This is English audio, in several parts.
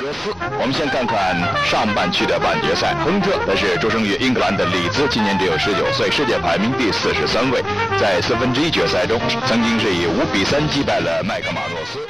格斯。我们先看看上半区的半决赛，亨特他是出生于英格兰的里兹，今年只有十九岁，世界排名第四十三位，在四分之一决赛中曾经是以五比三击败了麦克马诺斯，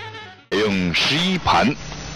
用十一盘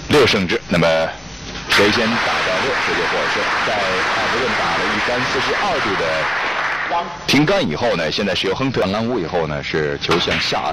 六胜制。那么谁先打到六，谁就获胜。在艾弗顿打了一杆四十二度的停杆以后呢，现在是由亨特拦屋以后呢，是球向下。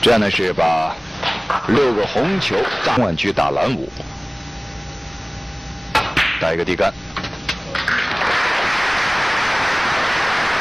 这样呢是把六个红球大换区打蓝五，打一个地杆。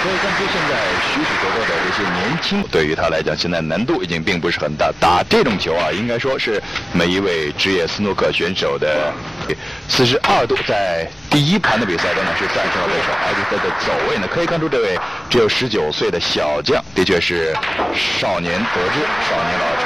所以根据现在许许多多的这些年轻，对于他来讲，现在难度已经并不是很大。打这种球啊，应该说是每一位职业斯诺克选手的四十二度，在第一盘的比赛中呢是战胜了对手，而且他的走位呢，可以看出这位只有十九岁的小将的确是少年得志，少年老成。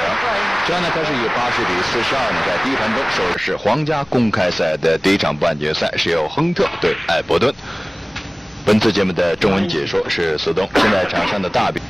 这样呢，他是以八十比四十二呢，在第一盘中首的是皇家公开赛的第一场半决赛，是由亨特对艾伯顿。本次节目的中文解说是苏东现在场上的大比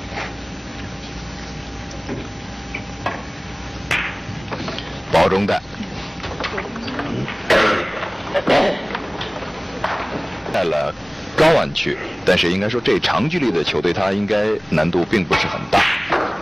包中带带了高安区但是应该说这长距离的球对他应该难度并不是很大。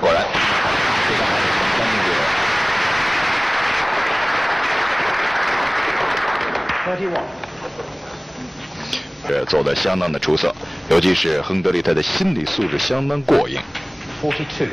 果然。呃，走的相当的出色，尤其是亨德利，他的心理素质相当过硬。Forty-two。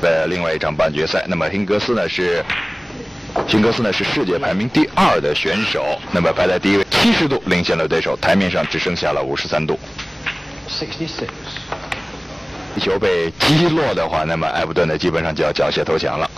在另外一场半决赛，那么辛格斯呢是，辛格斯呢是世界排名第二的选手，那么排在第一位，七十度领先了对手，台面上只剩下了五十三度。Sixty-six。球被击落的话，那么埃弗顿呢基本上就要缴械投降了。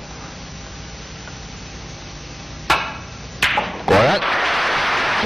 果然。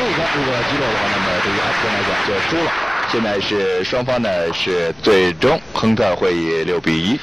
这个如果击落的话，那么对于阿斯顿来讲就输了。现在是双方呢是最终亨特会以六比一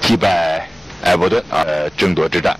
击败埃弗顿啊，争夺之战。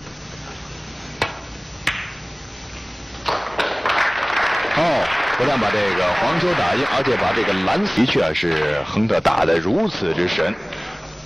哦，不但把这个黄球打进，而且把这个蓝的确啊是亨特打的如此之神。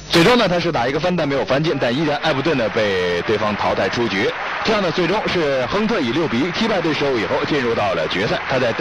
最终呢，他是打一个翻但没有翻进，但依然埃弗顿呢被对方淘汰出局。这样呢，最终是亨特以六比一击败对手以后进入到了决赛。他在。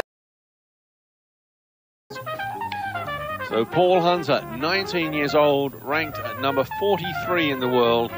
So Paul Hunter, 19 years old, ranked at number 43 in the world,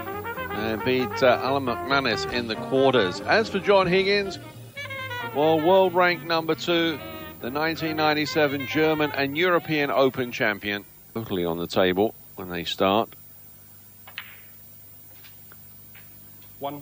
and beat uh, Alan McManus in the quarters. As for John Higgins, well, world ranked number two, the 1997 German and European Open champion, totally on the table when they start. One.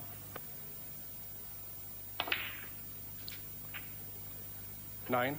Nine.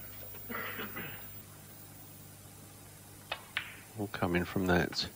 All coming from that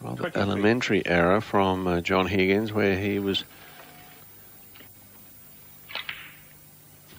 rather elementary error from uh, John Higgins, where he was.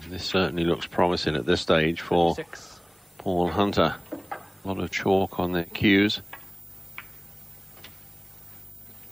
This certainly looks promising at this stage for Six. Paul Hunter. A lot of chalk on their cues.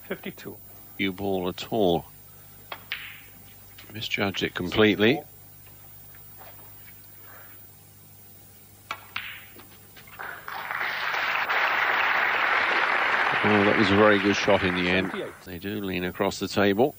52. You ball at all. Misjudged it completely. 64. Was a very good shot in the end. They do lean across the table.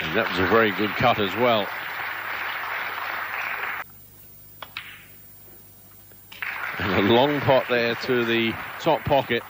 And that was a very good cut as well. And a long pot there to the top pocket.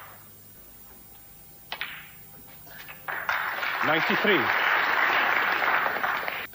93.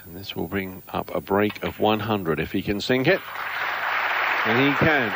And this will bring up a break of 100 if he can sink it. And he can.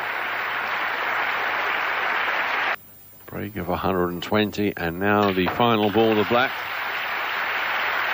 Break of 120, and now the final ball to black.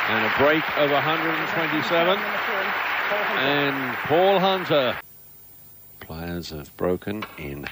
And a break of 127. And Paul Hunter. Players have broken in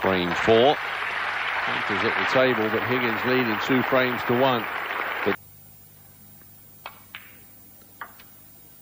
frame four. Hunter's at the table, but Higgins leading two frames to one.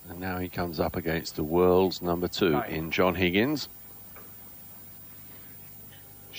And now he comes up against the world's number two in John Higgins.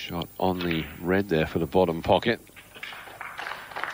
Shot on the red there for the bottom pocket.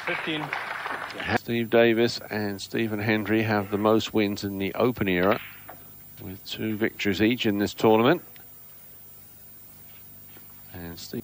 15. Steve Davis and Stephen Hendry have the most wins in the open era with two victories each in this tournament. And Steve.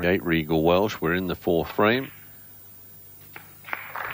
Eight Regal Welsh, we're in the fourth frame.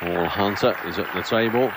Paul Hunter is at the table.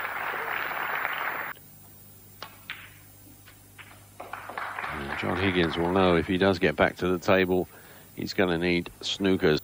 Higgins will know if he does get back to the table, he's going to need snookers.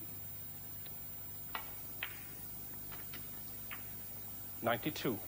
92.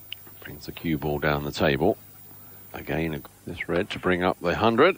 Brings the cue ball down the table. Again, this red to bring up the 100.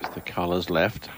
Just the colours left.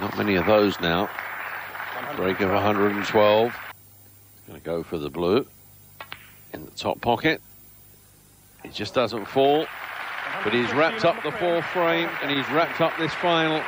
Not many of those now. Break of 112. Going to go for the blue. In the top pocket. It just doesn't fall. But he's wrapped up the fourth frame and he's wrapped up this final.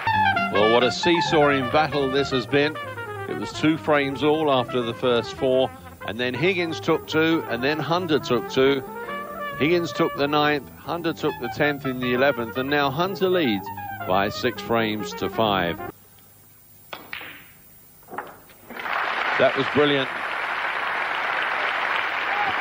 Well, what a seesawing battle this has been. It was two frames all after the first four, and then Higgins took two, and then Hunter took two. Higgins took the ninth, Hunter took the tenth in the eleventh, and now Hunter leads by six frames to five. That was brilliant.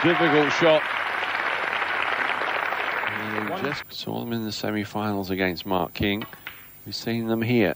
Difficult shot. And saw them in the semi-finals against Mark King. We've seen them here.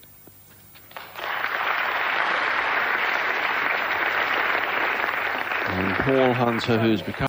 And Paul Hunter, who's become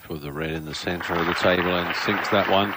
for the red in the centre of the table and sinks that one.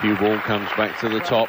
Cue ball comes back to the top.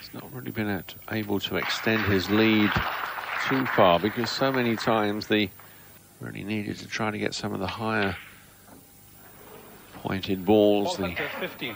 He's not really been able to extend his lead too far because so many times the really needed to try to get some of the higher pointed balls, the 15.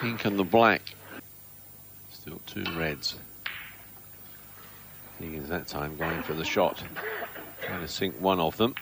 pink and the black. Still two reds. Higgins that time going for the shot. Trying to sink one of them.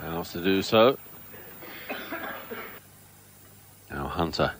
Fails to do so. Now Hunter.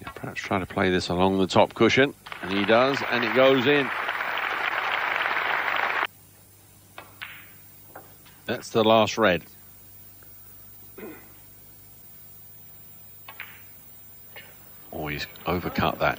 Yeah, perhaps try to play this along the top cushion. And he does, and it goes in. That's the last red. Oh, he's overcut that.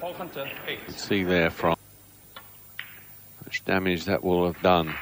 Paul Hunter, 8. You can see there from much damage that will have done.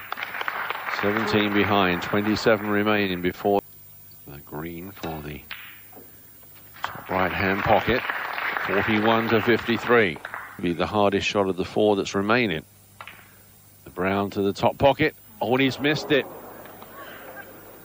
17 behind, 27 remaining before the green for the top right hand pocket. 41 to 53. Be the hardest shot of the four that's remaining. The brown to the top pocket. Oh, and he's missed it.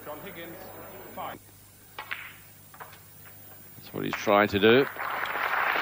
John Higgins, 5. That's what he's trying to do.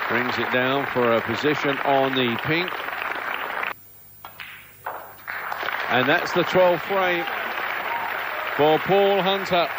Brings it down for a position on the pink. And that's the 12th frame for Paul Hunter.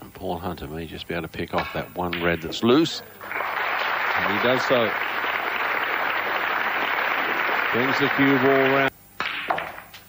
And Paul Hunter may just be able to pick off that one red that's loose. And he does so. Brings the cue ball round.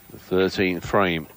The 13th frame.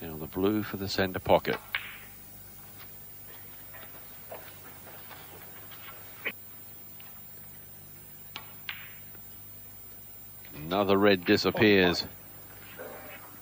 Now the blue for the centre pocket. Another red disappears.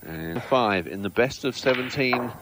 And five in the best of 17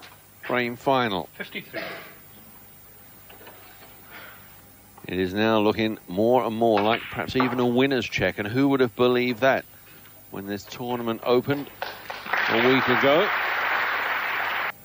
frame final. 53. It is now looking more and more like perhaps even a winner's check. And who would have believed that when this tournament opened a week ago?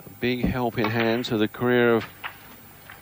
A big helping hand to the career of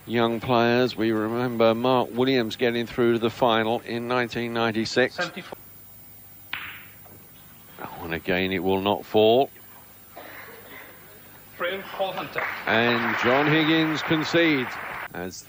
young players. We remember Mark Williams getting through to the final in 1996. 74. And again, it will not fall. Frame, Paul Hunter. And John Higgins concedes as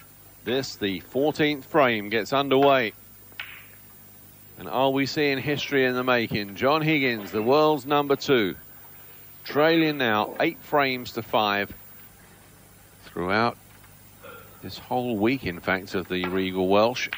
this, the 14th frame, gets underway. And are we seeing history in the making? John Higgins, the world's number two, trailing now eight frames to five throughout this whole week, in fact, of the Regal Welsh.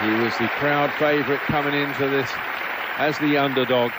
He was the crowd favourite coming into this as the underdog.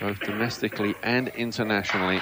Both domestically and internationally.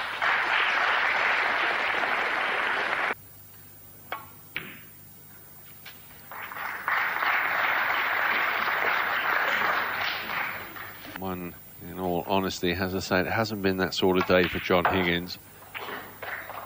One, in all honesty, as I say, it hasn't been that sort of day for John Higgins.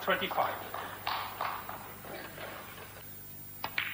25.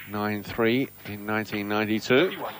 9-3 in 1992. 31.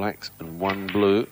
Blacks and one blue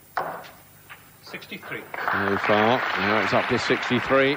63. so far. Now it's up to 63.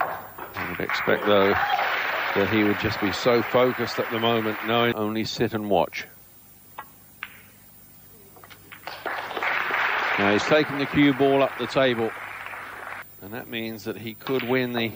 I would expect, though, that he would just be so focused at the moment, knowing only sit and watch. Now he's taken the cue ball up the table, and that means that he could win the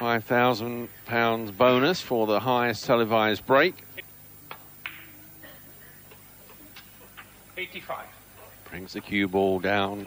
£5,000 bonus for the highest televised break. 85. Brings the cue ball down.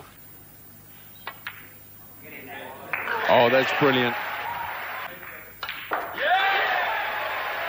Oh, that's brilliant.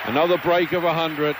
Another break of 100.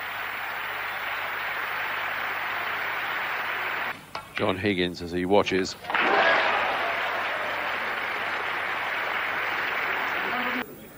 John Higgins as he watches.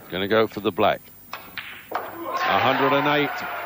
Going to go for the black. 108.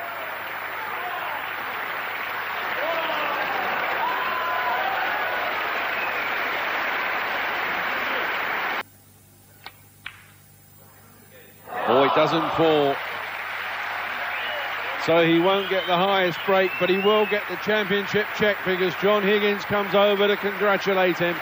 Doesn't fall. So he won't get the highest break, but he will get the championship check because John Higgins comes over to congratulate him.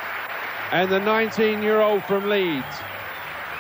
And the 19-year-old from Leeds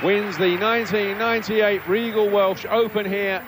wins the 1998 Regal Welsh Open here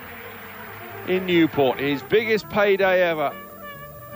in Newport. His biggest payday ever.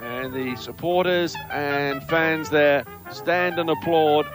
And the supporters and fans there stand and applaud.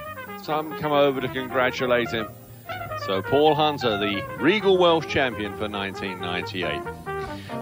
Some come over to congratulate him. So Paul Hunter, the Regal Welsh champion for 1998.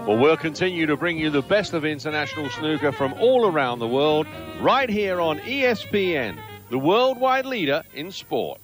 Well, we'll continue to bring you the best of international snooker from all around the world, right here on ESPN, the worldwide leader in sport.